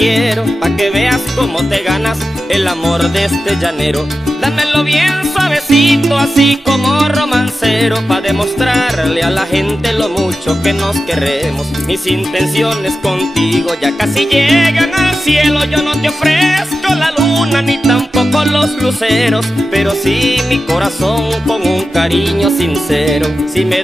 quiero, pa' que veas cómo te ganas el amor de este llanero. Dámelo bien suavecito, así como romancero, pa' demostrarle a la gente lo mucho que nos queremos. Mis intenciones contigo ya casi llegan al cielo, yo no te ofrezco la luna ni tampoco los luceros, pero sí mi corazón con un cariño sincero. Si me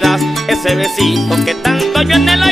das ese besito que tanto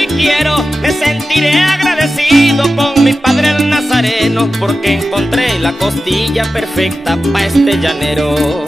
y quiero, me sentiré agradecido con mi padre el nazareno, porque encontré la costilla perfecta pa' este llanero.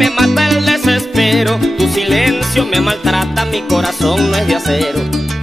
Me mata el desespero. Tu silencio me maltrata, mi corazón no es de acero.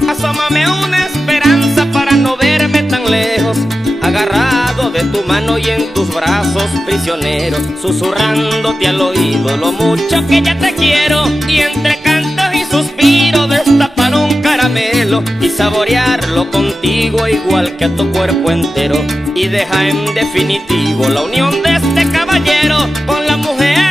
Asómame una esperanza para no verme tan lejos. Agarrado de tu mano y en tus brazos prisionero Susurrándote al oído lo mucho que ya te quiero. Y entre cantos y suspiros destapar un caramelo Y saborearlo contigo igual que a tu cuerpo entero. Y deja en definitivo la unión de este caballero Con la mujer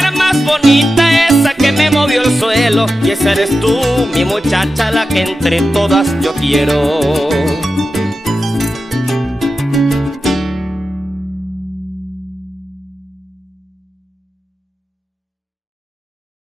bonita esa que me movió el suelo Y esa eres tú, mi muchacha, la que entre todas yo quiero